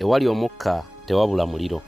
ewali omukka tewabula muliro.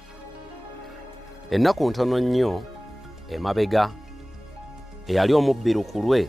Ennaku ntono nnyo emabega eyali omubbiru ku lwe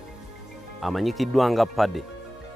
amanyikiddwa nga pade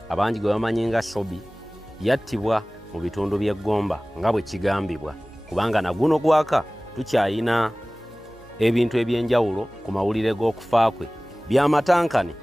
abangi gwe bamanyi nga sobi yattibwa mu bitundu by'eggomba nga bwe kigambibwa. Kubanga naguno gwaka tukyayina ebintu ebyenjawulo ku mawulire g'okufa kwe. Byamatankane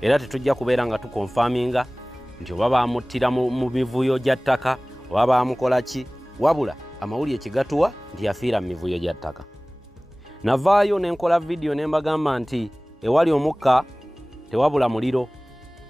era tetujja kubeera nga tukonfaminga nti oba bamuttira mu mivuyo gya ttaka oba bamukola ki? Wabula amawulire kigatuwa nti yafiira mu mivuyo gya ttaka. Navaayo ne nkola vidiyo ne mbagamba nti ewali omukka tewabula muliro.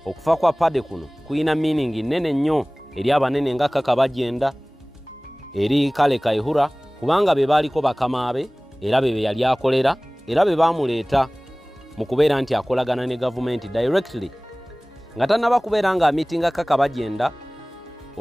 Okufa kwa pade kuno kuyina miiningi nnene nnyo eri abanene nga kaka bajenda eri kale kaihura kubanga be baaliko bakamaabe era be be yali akolera era be baamuleeta mu kubeera nti akolagana ne gavumenti directly. Nga tannaba kubeera nga amitinga kaka bajenda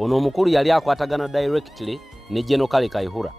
ono omukulu yali akwatagana directly ne geno kale kaihura.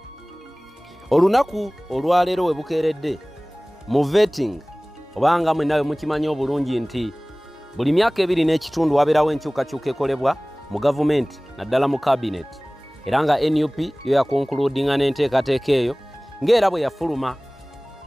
Olunaku olwaleero we bukeeredde mu vetting obanga mwe nawe mukimanyi obulungi nti buli myaka ebiri n'ekitundu wabeerawo enkyukakyuka ekolebwa mu gavumenti naddala mu kabineti era nga nup yo yakonkuludinga n'enteekateeka eyo ng'era bwe yafuluma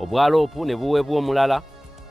obwaloopu ne buweebwa omulala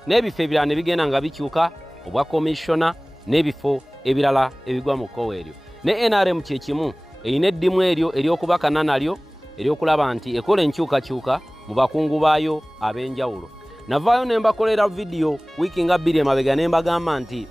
n'ebifo ebirala ne bigenda nga bikyuka obwa komishona n'ebifo ebirala ebigwa mu kkowa eryo ne nrm kyekimu erina eddimu eryo eryokubakana nalyo eryokulaba nti ekola enkyukakyuka mu bakungu baayo ab'enjawulo. Navaayo ne mbakolera vidiyo wiiki nga bbiri emabega ne mbagamba nti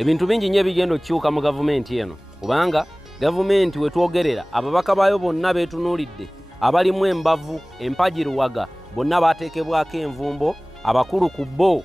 ebintu bingi nnyo ebigenda okukyuka mu gavumenti eno kubanga gavumenti we twogerera ababaka baayo bonna beetunuulidde abalimu embavu empagiruwaga bonna baateekebwako envumbo abakulu ku bo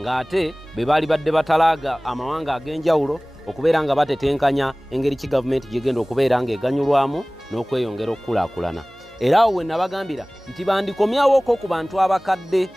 ng'ate be baali badde batalaaga amawanga ag'enjawulo okubeera nga batetenkanya engeri ki gavumenti gyegenda okubeera ng'eganyulwamu n'okweyongera okukulaakulana. Era awo we nabagambira nti bandikomyawoko ku bantu abakadde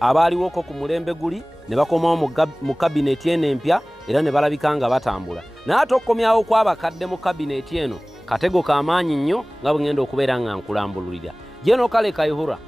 abaaliwoko ku mulembe guli ne bakomawo mu kabineti eno empya era ne balabika nga batambula. Naye ate okukomyawo kw'abakadde mu kabineti eno katego k'amaanyi nnyo nga bwe ngenda okubeera nga nkulambululira. Jeno kale kaihura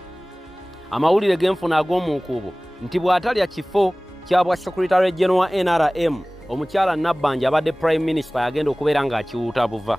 amawulire g'enfuna ag'omunkuubo nti bw'atalya kifo kya bwa sekuritary general wa nrm omukyala nabbanja abadde prime minister yagenda okubeera ng'akiwuuta buva.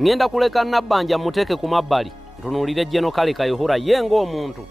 Ŋŋenda kuleka nabbanja muteeke ku mabbali ntunuulire jeno kale kaihura ye ng'omuntu.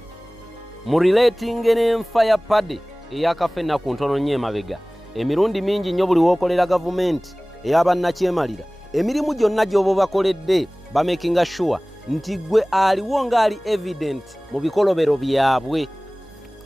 Murileetinge n'enfa ya pade eyakafa ennaku ntono nnyo emabega. Emirundi mingi nnyo buli wookolera gavumenti ey'abannakyemalira emirimu gyonna gy'oba bakoledde bamakinga sure nti gwe aliwo ng'ali evident mu bikolobero byabwe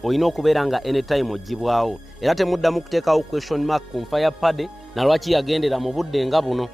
olina okubeera nga anytime oggibwawo era temuddamu kuteekawo question mark ku nfa ya pade nalwaki yagendera mu budde nga buno?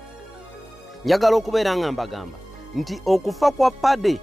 Njagala okubeera nga mbagamba nti okufa kwa pade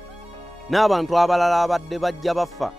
n'abantu abalala abadde bajja bafa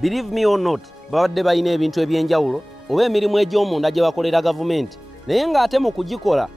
believe me or not babadde balina ebintu ebyenjawulo oba emirimu egy'omunda gye bakolera gavumenti. Naye ng'ate mu kugikola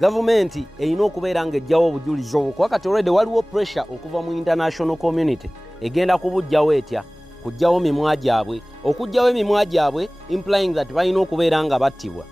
gavumenti erina okubeera ng'ejjawo obujulizi obwo kuba kati olwedde waliwo pressure okuva mu international community egenda kubujjawo etya kujjawo mimwa gyabwe okujjawo emimwa gyabwe implying that balina okubeera nga battibwa.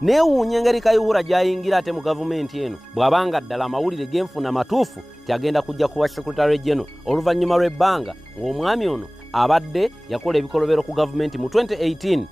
Neewuunya engeri kayihura gyayingira ate mu gavumenti eno bw'abanga ddala amawulire genfuna matuufu tyagenda kujja kuwa secretary general oluvannyuma lw'ebbanga ng'omwami ono abadde yakola ebikolobero ku gavumenti mu 2018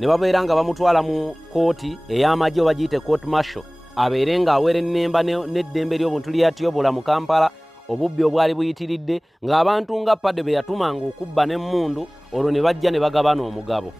ne babeera nga bamutwala mu kooti ey'amagye oba giyite court marshal abeere ng'awera ennemba n'eddembe ly'obuntu lyeyatyobola mu kampala obubbi obwali buyitiridde ng'abantu nga padde be yatumanga okubba n'emmundu olwo ne bajja ne bagabana omugabo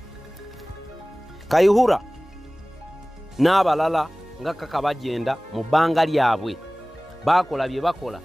kayihura n'abalala nga kaka bajenda mu bbanga lyabwe. Baakola bye bakola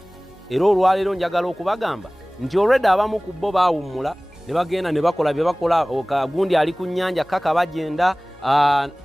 era olwaleero njagala okubagamba nti olwedde abamu ku bo baawummula ne bagenda ne bakola bye bakola kagundi ali ku nnyanja kaka bajenda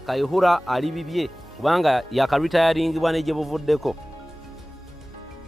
kayihura ali bibye kubanga yakaritayaringibwa ne gye buvuddeko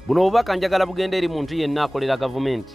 buno obubaka njagala bugenda eri muntu yenna akolera gavumenti.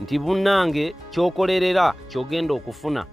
Nti bunnange kyokolerera kyogenda okufuna.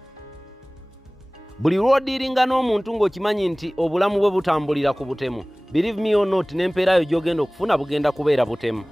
Buli lwodiiringa n'omuntu ng'okimanyi nti obulamu bwe butambulira ku butemu believe me or not n'empeerayo gy'ogenda okufuna bugenda kubeera butemu.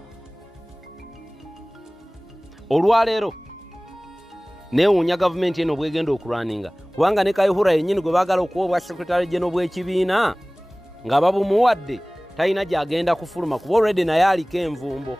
Olwaleero neewuunya gavumenti eno bwegenda okulwaninga kubanga ne kayihura yennyini gwe baagala okuwa obwa sekretary geno bw'ekibiina nga babumuwadde talina gyagenda kufuluma kuba olwedde naye aliko envumbo.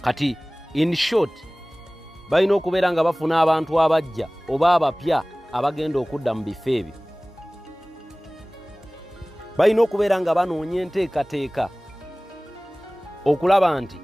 Kati in short balina okubeera nga bafuna abantu abajja oba abapya abagenda okudda mu bifo ebyo. Balina okubeera nga banoonya enteekateeka okulaba nti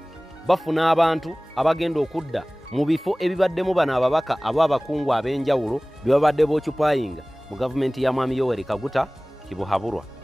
bafuna abantu abagenda okudda mu bifo ebibaddemu bano ababaka abo abakungu ab'enjawulo bye babadde boocupayinga mu gavumenti ya mwami yoweri kaguta kibuhabulwa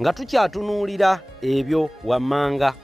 nga tukyatunuulira ebyo wammanga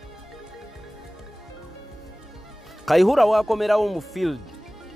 kaihura waakomerawo mu field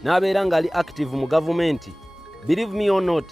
n'abeera ng'ali active mu gavumenti believe me or not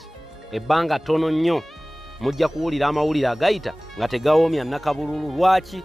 ebbanga ttono nnyo mujja kuwulira amawulire agayita nga tegawoomya nakabululu lwaki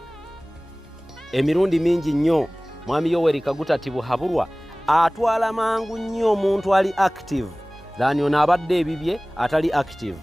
emirundi mingi nnyo mwami yoweri kaguta tibuhabulwa atwala mangu nnyo omuntu ali active dhani ono abadde ebibye atali active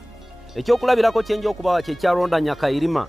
ekyokulabirako kyenja okubawa kyekyalonda nyakairima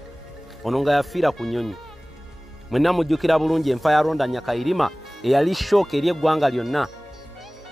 ono nga yafiira ku nyonyi mwenna mujjukira bulungi enfa ya ronda nyakairima eyali shooka eri eggwanga lyonna.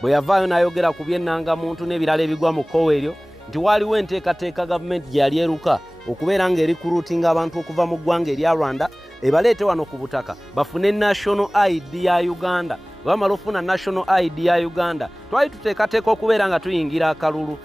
Bwe yavaayo n'ayogera ku byennanga muntu n'ebirala ebigwa mu kkowa eryo nti waaliwo enteekateeka gavumenti gye yali eruka okubeera ng'erikuruutinga abantu okuva mu ggwanga erya rwanda ebaleete wano ku butaka bafune national id ya uganda. Bwe bamala ofuna national id ya uganda. Twali tuteekateeka okubeera nga tuyingira akalulu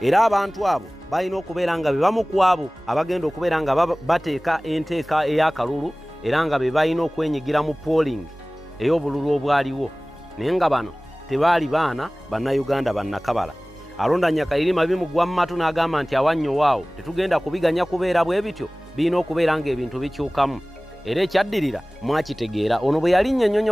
era abantu abo balina okubeera nga be bamu ku abo abagenda okubeera nga bateeka enteeka ey'akalulu era nga be balina okwenyigira mu polling ey'obululu obwaliwo. Naye nga bano tebaali baana bannayuganda bannakabala. Alonda nyakairima bimugwa mu matu n'agamba nti awannyowaao tetugenda kubiganya kubeera bwe bityo birina okubeera ng'ebintu bikyukamu. Era ekyaddirira mwakitegeera. Ono bwe yali nnyonnyonyi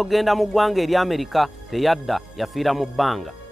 okgenda mu ggwanga eri amerika teyadda yafiira mu bbanga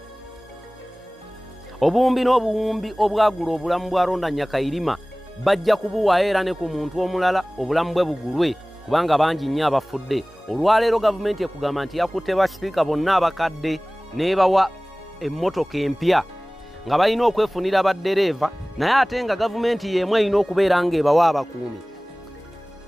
obuwumbi n'obuwumbi obwagula obulamu bwa ronda nyakairima bajja kubuwaayo era ne ku muntu omulala obulamu bwe bugulwe kubanga bangi nnyo abafudde. Olwaleero gavumenti ekugamba nti yakutte basirika bonna abakadde n'ebawa emmotoka empya nga balina okwefunira baddereeva naye ate nga gavumenti y'emu erina okubeera ng'ebawa abakuumi.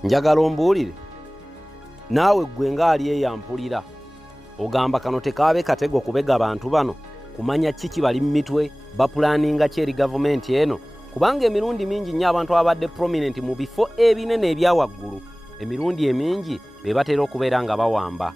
Njagala ombuulire naawe ggwe ngaali eyampulira. Ogamba kano tekaabe katego kubega bantu bano kumanya kiki bali mu mitwe bapulaninga ki eri gavumenti eno kubanga emirundi mingi nnyo abantu abadde prominent mu bifo ebinene ebyawaggulu emirundi emingi be batera okubeera nga bawamba.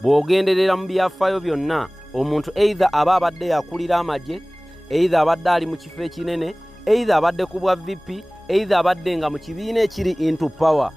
Bw'ogenderera mu byafaayo byonna omuntu eitha aba abadde yakulira amagye eitha abadde ali mu kifo ekinene eitha abadde ku bwa vp eitha abadde nga mu kibiina ekiri into power.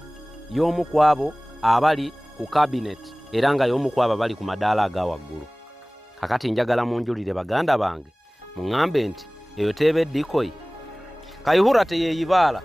Y'omu ku abo abali ku cabinet era nga y'omu ku abo abali ku madaala aga waggulu. Kakati njagala munjulire baganda bange muŋŋambe nti eyo teeba eddikoyi. Kayihura teyeeyibaala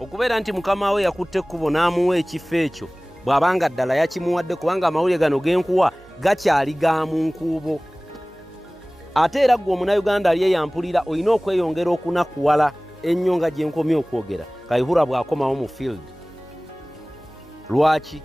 okubeera nti mukama we yakutte ekkubo n'amuwa ekifo ekyo bw'abanga ddala yakimuwadde kubanga amawulire gano genkuwa gakyali ga mu nkuubo. Ate era ggwe omunayuganda ali eyampulira olina okweyongera okunakuwala ennyo nga gye nkomye okwogera. Kayihura bw'akomawo mu field. Lwaki?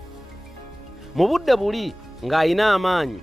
Mu budde buli ng'alina amaanyi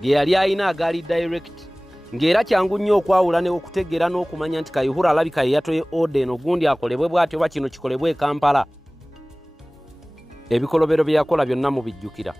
ge yali alina agaali direct ng'era kyangu nnyo okwawula okutegeera n'okumanya nti kayihura alabika ye yatoye oda eno gundi akolebwe bw'atyo oba kino kikolebwe e kampala. Ebikolobero bye yakola byonna mubijjukira.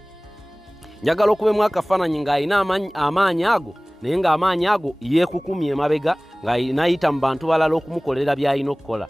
Njagala okubemu akafaananyi ng'alina amaanyi ago naye ng'amaanyi ago yeekukumye emabega ng'anayita mu bantu balala okumukolera by'alina okukola.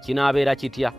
Kinaabeera kitya?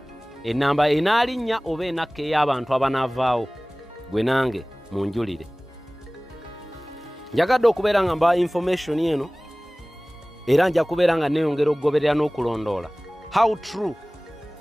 Enamba enaalinnya oba enakka ey'abantu abanaavaawo gwe nange munjulire njagadde okubeera nga mba information eno era nja kubeera nga neeyongera okugoberera n'okulondoola. How true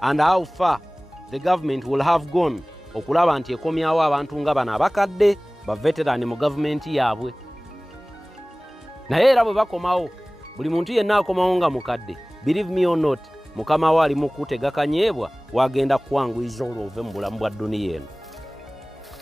and how far the government will have gone okulaba nti ekomyawo abantu nga bano abakadde baveterani mu gavumenti yaabwe. Naye era bwe bakomawo buli muntu yenna akomawo nga mukadde believe me or not mukama we ali mu kutegakanyeebwa wagenda kuwanguyiza olwove mu bulamu bwa duniya eno.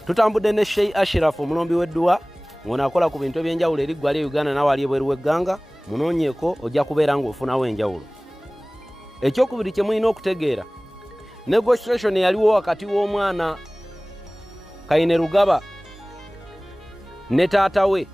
Tutambudde ne shei ashirafu omulombi w'edduwa ng'onaakola ku bintu ebyenjawulo eri ggwali e uganda nawe ali ebweru w'egganga munoonyeeko ojja kubeera ng'ofunawo enjawulo. Ekyokubiri kye mulina okutegeera negotiation eyaliwo wakati w'omwana kayine rugaba ne taata we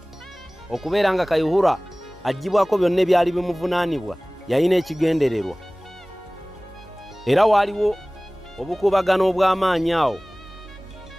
okubeera nga kayihura agibwako byonna ebyali bimuvunaanibwa yalina ekigendererwa. Era waaliwo obukuubagano obw'amaanyi awo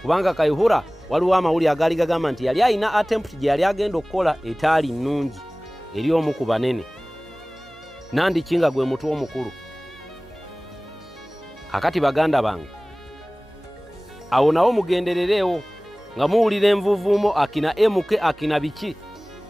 kubanga kayihura waliwo amawuli agaali gagamba nti yali alina attempt gye yali agenda okukola etaali nnungi eri omu ku banene. Nandiki nga gwe mutwe omukulu. Kakati baganda bange awo nawo mugenderereewo nga muwulira envuuvuumo akina emuke akina biki?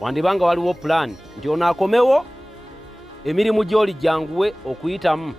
Wandibanga waliwo pulaani nti ono akomewo emirimu gy'oli gyanguwe okuyitamu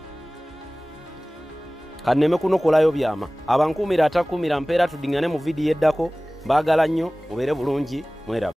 kanneme kunokolayo byama. Abankuumira atakuumira mpeera tudiŋŋane mu vidiyo eddako mbaagala nnyo mubeere bulungi mweraba